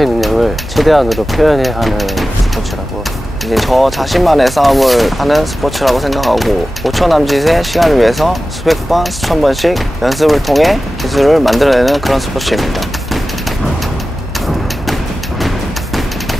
자체 능력을 최대한으로 표현해야 하는 스포츠라고 이제 저 자신만의 싸움을 하는 스포츠라고 생각하고 5초 남짓의 시간을 위해서 수백 번, 수천 번씩 연습을 통해 기술을 만들어내는 그런 스포츠입니다.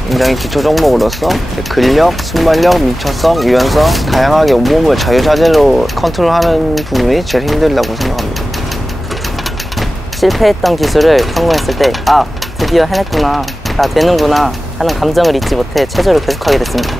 굉장히 기초 종목으로서 근력, 순발력, 민첩성, 유연성, 다양하게 온몸을 자유자재로 컨트롤하는 부분이 제일 힘들다고 생각합니다. 실패했던 기술을 성공했을 때, 아, 드디어 해냈구나, 나 되는구나 하는 감정을 잊지 못해 체조를 계속하게 됐습니다.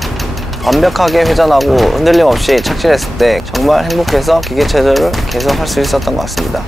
완벽하게 회전하고 흔들림 없이 착실했을 때 정말 행복해서 기계 체조를 계속 할 수 있었던 것 같습니다.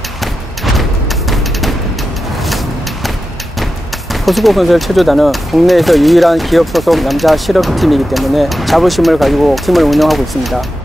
호수고 건설 체조단은 국내에서 유일한 기업 소속 남자 실업팀이기 때문에 자부심을 가지고 팀을 운영하고 있습니다.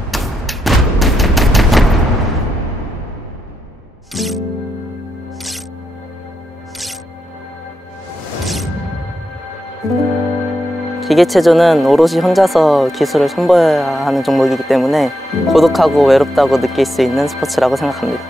기계체조는 오롯이 혼자서 기술을 선보여야 하는 종목이기 때문에 고독하고 외롭다고 느낄 수 있는 스포츠라고 생각합니다.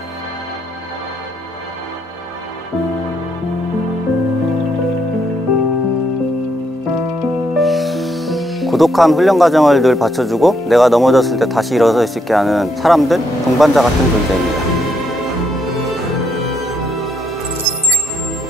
고독한 훈련 과정을 늘 받쳐주고 내가 넘어졌을 때 다시 일어설 수 있게 하는 사람들, 동반자 같은 존재입니다.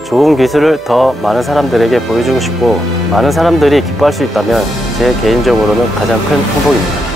좋은 기술을 더 많은 사람들에게 보여주고 싶고 많은 사람들이 기뻐할 수 있다면 제 개인적으로는 가장 큰 행복입니다.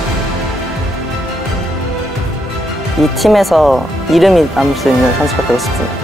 이 팀에서 이름이 남을 수 있는 선수가 되고 싶습니다.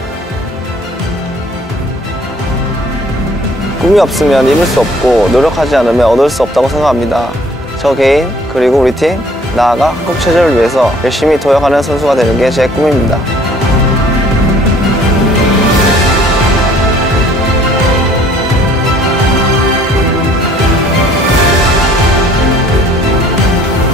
꿈이 없으면 이룰 수 없고 노력하지 않으면 얻을 수 없다고 생각합니다. 저 개인 그리고 우리 팀 나아가 한국 체조를 위해서 열심히 도약하는 선수가 되는 게 제 꿈입니다.